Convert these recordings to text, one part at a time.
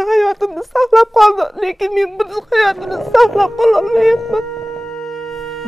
meni hayotimni saqlab qoldi lekin men buni hayotimni saqlab qololmayapman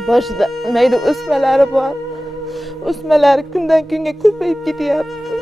boshida mayda o'smalari bor. O'smalari kundan kunga ko'payib ketyapti.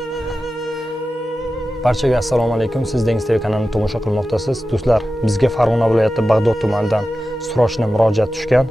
Barchaga assalomu alaykum. Siz dengiz telekanalini tomosha qilmoqdasiz. Do'stlar bizga farg'ona viloyati bag'dod tumanidan срочно murojaat tushgan.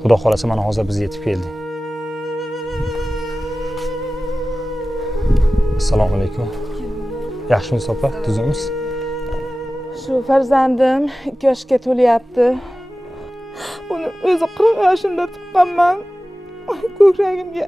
Xudo xohlasa mana hozir biz yetib keldik assalomu alaykum. Yaxshimisiz opa tuzukmisiz shu farzandim ikki yoshga to'lyapti. Uni o'zi qirq yoshimda tuqqanman ko'kragimga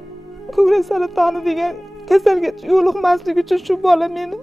ko'krak saratoni degan kasalga yo'liqmaslik uchun shu bola meni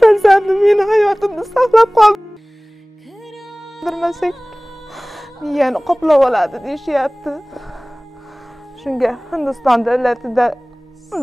farzandim meni hayotimni saqlab qoldirmasak miyani qoplab oladi deyishyapti. Shunga hindiston davlatida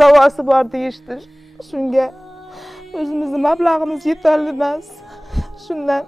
davosi bor deyishdi. Shunga o'zimizni mablag'imiz yetarli emas. Shundan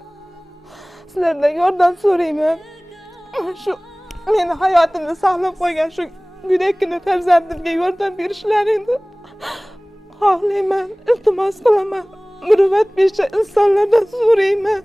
sizlardan yordam so'rayman. Shu meni hayotimni saqlab qolgan shu go'dakkina farzandimga yordam berishlaringni xohlayman iltimos qilaman. Muruvvat berishcha insonlardan so'rayman.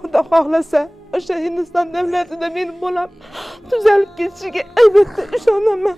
Xudo xohlasa o'sha hindiston davlatida meni bolam tuzalib ketishiga albatta ishonaman.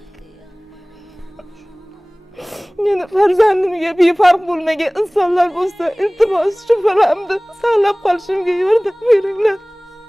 Meni farzandimga befarq bo'lmagan insonlar bo'lsa iltimos shu bolamni saqlab qolishimga yordam beringlar.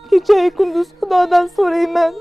Kechayu kunduz xudodan so'rayman.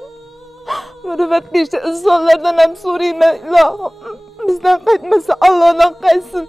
Muruvvat berishcha insonlardan ham so'rayman. Ilohim bizdan qaytmasa allohdan qaytsin.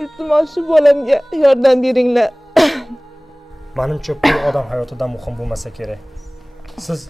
Iltimos shu bolamga yordam beringlar. Manimcha pul odam hayotida muhim bo'lmasa kerak. Siz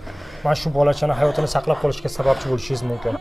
mana shu bolachani hayotini saqlab qolishga sababchi bo'lishingiz mumkin.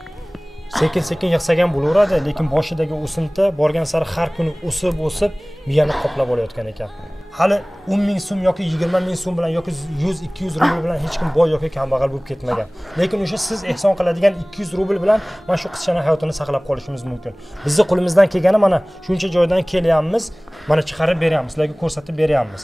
Sekin sekin yig'sagan bo'laveradi lekin boshidagi o'simta borgan sari har kuni o'sib o'sib miyani qoplab olayotgan ekan. Hali o'n ming so'm yoki yigirma ming so'm bilan yoki yuz ikki yuz rubl bilan hech kim boy yoki kambag'al bo'lib ketmagan. Lekin o'sha siz ehson qiladigan ikki yuz rubl bilan mana shu qizchani hayotini saqlab qolishimiz mumkin. Bizni qo'limizdan kelgani mana shuncha joydan kelyapmiz mana chiqarib beryapmiz sizlarga ko'rsatib beryapmiz.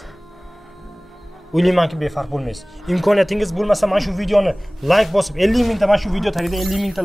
O'ylaymanki befarq bo'lmaysiz. Imkoniyatingiz bo'lmasa mana shu videoni layk bosib ellik mingta mana shu video tagida ellik mingta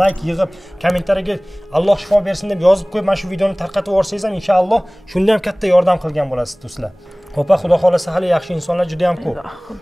layk yig'ib kommentariyaga alloh shifo bersin deb yozib qo'yib mana shu videoni tarqatib yuborsangiz ham inshaalloh shunda ham katta yordam qilgan bo'lasiz do'stlar. Opa xudo xohlasa hali yaxshi insonlar juda yam ko'p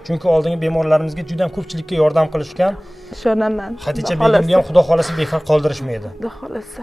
chunki oldingi bemorlarimizga juda yam ko'pchilikka yordam qilishgan ishonaman. Haticha begimni ham xudo xohlasa befarq qoldirishmaydi. Xudo xohlasa.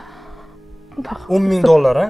O'n ming dollar a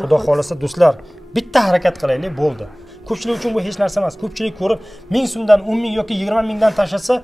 xudo xohlasa. do'stlar bitta harakat qilaylik bo'ldi ko'pchilik uchun bu hech narsa emas. Ko'pchilik ko'rib ming so'mdan o'n ming yoki yigirma mingdan tashlasa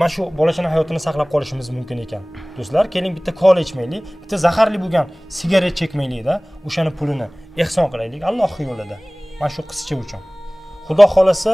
mana shu bolachani hayotini saqlab qolishimiz mumkin ekan. Do'stlar keling bitta kola ichmaylik bitta zaharli bo'lgan sigaret chekmaylikda o'shani pulini ehson qilaylik allohni yo'lida. Mana shu qizcha uchun. Xudo xohlasa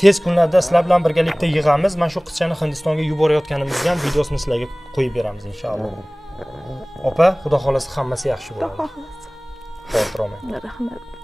tez kunlarda sizlar bilan birgalikda yig'amiz. Mana shu qizchani hindistonga yuborayotganimizni ham videosini sizlarga qo'yib beramiz inshaalloh. Opa xudo xohlasa hammasi yaxshi bo'ladi. Xudo xohlasa. Xavotir olmang rahmat